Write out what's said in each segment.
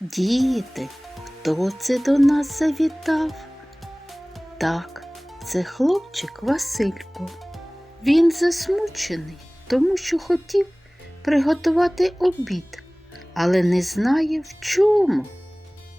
Діти, хто це до нас завітав? Так, це хлопчик Василько. Він засмучений, тому що хотів приготувати обід, але не знає в чому.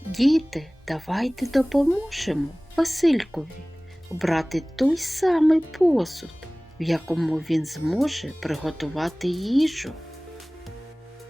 Діти, давайте допоможемо Василькові брати той самий посуд, в якому він зможе приготувати їжу.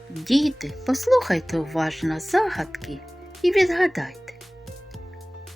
Діти, послухайте уважно загадки і відгадайте.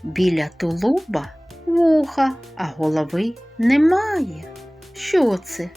Біля тулуба вуха, а голови немає. Що це?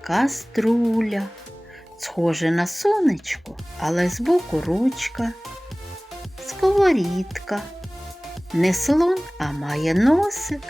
Каструля. Схоже на сонечко, але збоку ручка, сковорідка. Не слон, а має носик,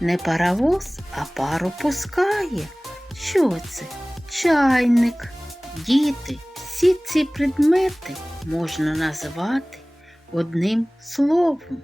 не паровоз, а пару пускає. Що це? Чайник. Діти, всі ці предмети можна назвати одним словом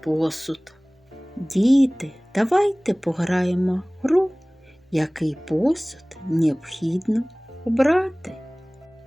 посуд. Діти, давайте пограємо гру, який посуд необхідно обрати.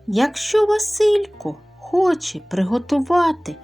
Якщо Василько хоче приготувати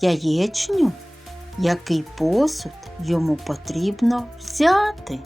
яєчню, який посуд йому потрібно взяти?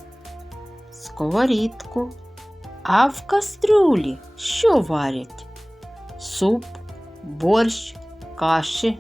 Сковорідку. А в кастрюлі що варять? Суп, борщ, каші.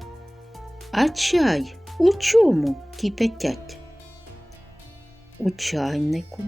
А чай у чому кипятять? У чайнику.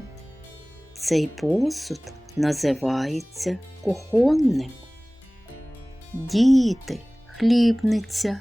Цей посуд називається кухонним. Діти, хлібниця,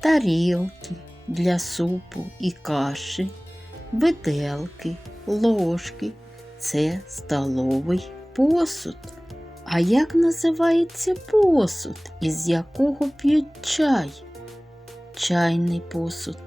тарілки для супу і каші, виделки, ложки це столовий посуд. А як називається посуд, із якого п'ють чай? Чайний посуд.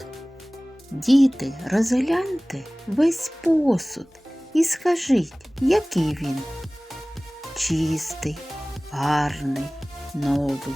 Діти, розгляньте весь посуд і скажіть, який він? Чистий, гарний, новий.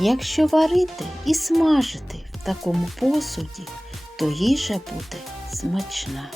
Якщо варити і смажити в такому посуді, то їжа буде смачна.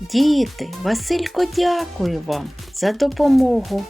Діти, Василько, дякую вам за допомогу